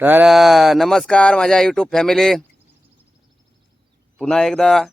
तर नमस्कार माझ्या यूट्यूब फॅमिली पुन्हा एकदा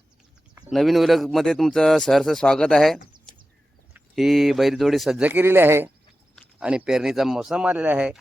नवीन व्लॉगमध्ये तुमचं सहर्ष स्वागत आहे. ही बैलजोडी सज्ज केलेली आहे आणि पेरणीचा मोसम आलेला आहे.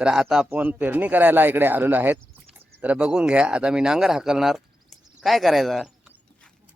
तर आता आपण पेरणी करायला इकडे आलेलो आहेत. तर बघून घ्या आता मी नांगर हाकलणार. काय करायचं?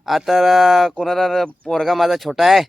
आता कोणाला पोरगा माझा छोटा आहे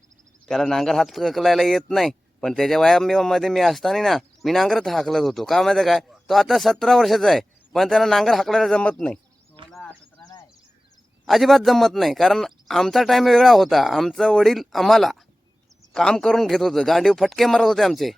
त्याला नांगर हात हाकलायला येत नाही. पण त्याच्या वयामध्ये मी असताना ना मी नांगरच हाकलत होतो. का माहिती काय? तो आता सतरा वर्षाचा आहे पण त्याला नांगर हाकलायला जमत नाही. अजिबात जमत नाही कारण आमचा टाईम वेगळा होता. आमचं वडील आम्हाला काम करून घेत होतं. गांडीव फटके मारत होते आमचे.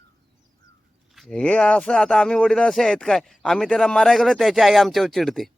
हे असं आता आम्ही वडील असे आहेत काय? आम्ही त्याला मारायला गेलो त्याची आई आमच्यावर चिडते.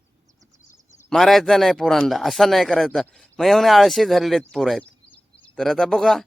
मारायचं नाही पोरांना असं नाही करायचं. मग एवढे आळशी झालेले आहेत पोरं आहेत. तर आता बघा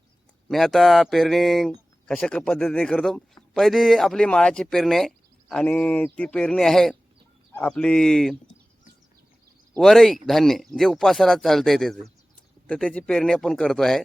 मी आता पेरणी कशा क पद्धतीने करतो? पहिली आपली माळाची पेरणी आहे. आणि ती पेरणी आहे आपली वरई धान्य जे उपासाला चालतं आहे त्याचं. तर त्याची पेरणी आपण करतो आहे.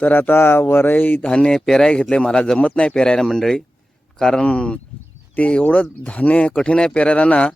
तर आता वरई धान्य पेराय घेतले मला जमत नाही पेरायला मंडळी. कारण ते एवढं धान्य कठीण आहे पेरायला ना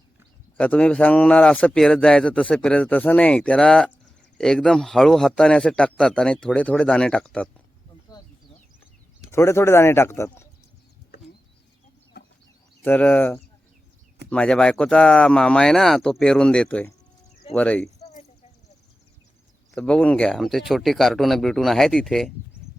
का तुम्ही सांगणार असं पेरत जायचं तसं पेरायचं तसं नाही. त्याला एकदम हळू हाताने असे टाकतात आणि थोडे थोडे दाणे टाकतात. थोडे थोडे दाणे टाकतात. तर माझ्या बायकोचा मामा आहे ना तो पेरून देतोय वरई. तर बघून घ्या आमचे छोटे कार्टून बिटून आहेत इथे.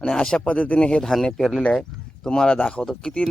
आणि अशा पद्धतीने हे धान्य पेरलेलं आहे. तुम्हाला दाखवतो किती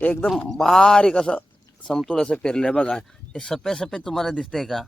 एकदम बारीक असं समतोल असं पेरलं आहे बघा. हे सफेद सफेद तुम्हाला दिसतंय का?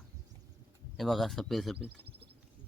हे बघा सफेद सफेद.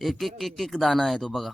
एक एक एक एक दाणा आहे तो बघा.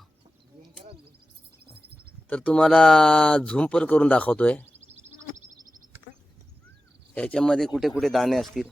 तर तुम्हाला झूम पण करून दाखवतोय. ह्याच्यामध्ये कुठे कुठे दाणे असतील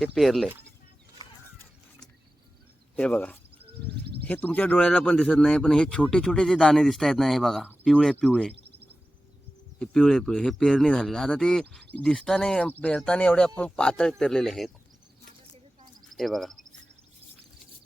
हे पेरले. हे बघा. हे तुमच्या डोळ्याला पण दिसत नाही पण हे छोटे छोटे जे दाणे दिसत आहेत ना हे बघा. पिवळे पिवळे. हे पिवळे पिवळे. हे पेरणी झालेलं. आता ते दिसताना पेरताना एवढे आपण पातळ पेरलेले आहेत. हे बघा.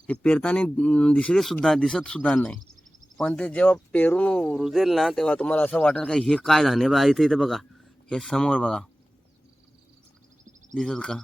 हे पेरताना दिसले सुद्धा दिसत सुद्धा नाही. पण ते जेव्हा पेरून रुजेल ना तेव्हा तुम्हाला असं वाटेल का हे काय धान्य बा इथे इथे बघा. हे समोर बघा. दिसत का?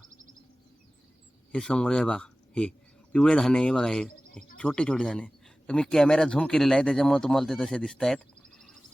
हे समोर आहे बघा. हे. पिवळे धान्य हे बघा हे. हे छोटे छोटे धान्य तर मी कॅमेरा झूम केलेला आहे त्याच्यामुळे तुम्हाला ते तसे दिसत आहेत.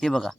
हे बघा.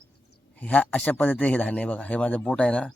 ह्या अशा पद्धतीने हे धान्य आहे बघा. हे माझं बोट आहे ना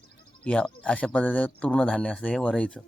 या अशा पद्धतीचं तूर्ण धान्य असतं हे वरईचं.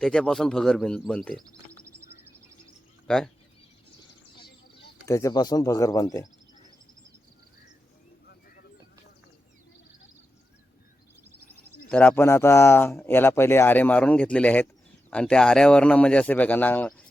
त्याच्यापासून भगर बन बनते. काय? त्याच्यापासून भगर बनते. तर आपण आता याला पहिले आरे मारून घेतलेले आहेत. आणि त्या आऱ्यावरनं म्हणजे असे बघा ना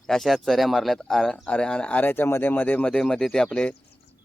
अशा चऱ्या मारल्यात आर आऱ्या आणि आऱ्याच्या मध्ये मध्ये मध्ये मध्ये ते आपले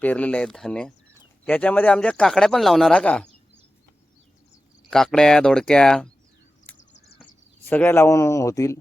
पेरलेले आहेत धान्य. त्याच्यामध्ये आमच्या काकड्या पण लावणार हा का? काकड्या दोडक्या सगळ्या लावून होतील.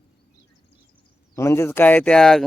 म्हणजेच काय त्या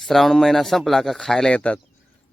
श्रावण महिना संपला का खायला येतात.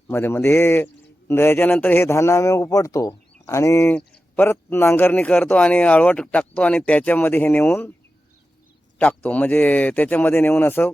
मध्ये मध्ये हे त्याच्यानंतर हे धान्य आम्ही उपटतो आणि परत नांगरणी करतो आणि अळवट टाकतो आणि त्याच्यामध्ये हे नेऊन टाकतो. म्हणजे त्याच्यामध्ये नेऊन असं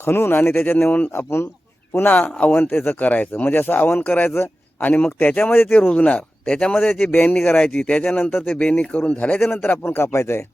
खणून आणि त्याच्यात नेऊन आपण पुन्हा आवन त्याचं करायचं. म्हणजे असं आवन करायचं आणि मग त्याच्यामध्ये ते रुजणार. त्याच्यामध्ये त्याची बेंडी करायची त्याच्यानंतर ते बेंडी करून झाल्याच्यानंतर आपण कापायचं आहे.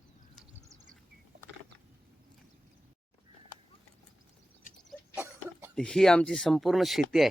ही आमची संपूर्ण शेती आहे.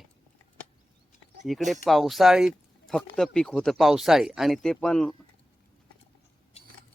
इकडे पावसाळी फक्त पीक होतं पावसाळी. आणि ते पण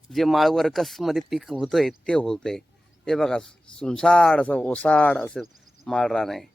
जे माळवर्कसमध्ये पीक होतं आहे ते होतंय. हे बघा सुनसाड असं ओसाड असं माळरान आहे.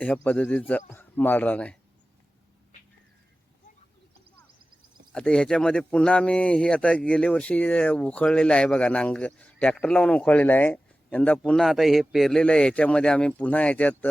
ह्या पद्धतीचं माळरान आहे. आता ह्याच्यामध्ये पुन्हा आम्ही हे आता गेल्या वर्षी उखळलेलं आहे बघा नांग ट्रॅक्टर लावून उखळलेलं आहे. यंदा पुन्हा आता हे पेरलेलं आहे याच्यामध्ये आम्ही पुन्हा याच्यात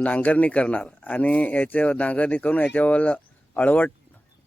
नांगरणी करणार. आणि याच्या नांगरणी करून याच्यावर अळवट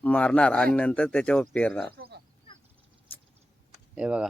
मारणार आणि नंतर त्याच्यावर पेरणार. हे बघा.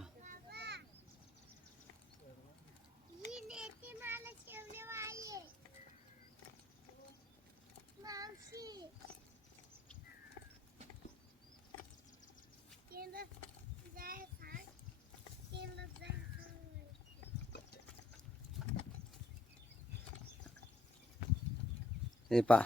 हे पा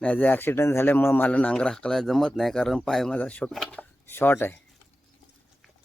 नाही जर ॲक्सिडेंट झाल्यामुळं मला नांगर हाकलायला जमत नाही कारण पाय माझा शॉर्ट शॉर्ट आहे.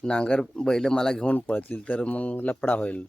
नांगर बैल मला घेऊन पळतील तर मग लफडा होईल.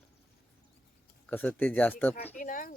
कसं ते जास्त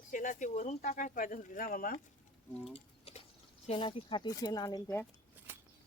शेणाची वरून टाकायला पाहिजे होती ना मामा. शेणाची खाटी शेण आणेल त्या.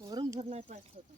वरून भरणार पाहिजे होतं.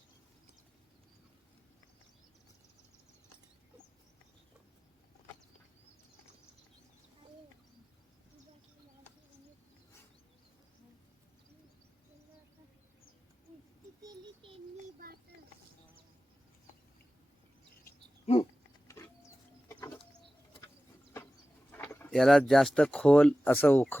याला जास्त खोल असं उख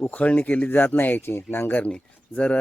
उखळणी केली जात नाही याची नांगरणी. जर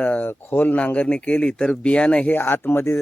खोल नांगरणी केली तर बियाणं हे आतमध्ये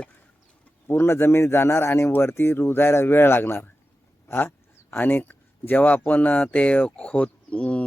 पूर्ण जमीन जाणार आणि वरती रुजायला वेळ लागणार. हा? आणि जेव्हा आपण ते खोद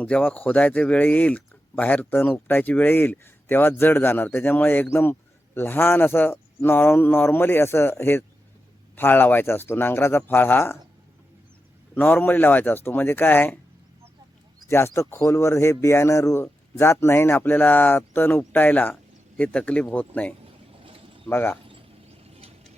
जेव्हा खोदायची वेळ येईल बाहेर तण उपटायची वेळ येईल तेव्हा जड जाणार. त्याच्यामुळे एकदम लहान असं नॉ नॉर्मली असं हे फाळ लावायचा असतो. नांगराचा फाळ हा नॉर्मली लावायचा असतो. म्हणजे काय आहे? जास्त खोलवर हे बियाणं रु जात नाही आणि आपल्याला तण उपटायला हे तकलीफ होत नाही. बघा.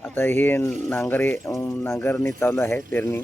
आता हे नांगरे नांगरणी चालू आहे पेरणी.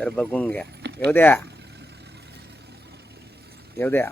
तर बघून घ्या. येऊ द्या. येऊ द्या.